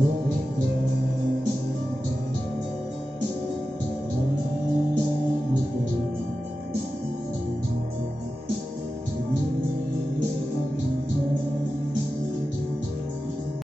Senhor.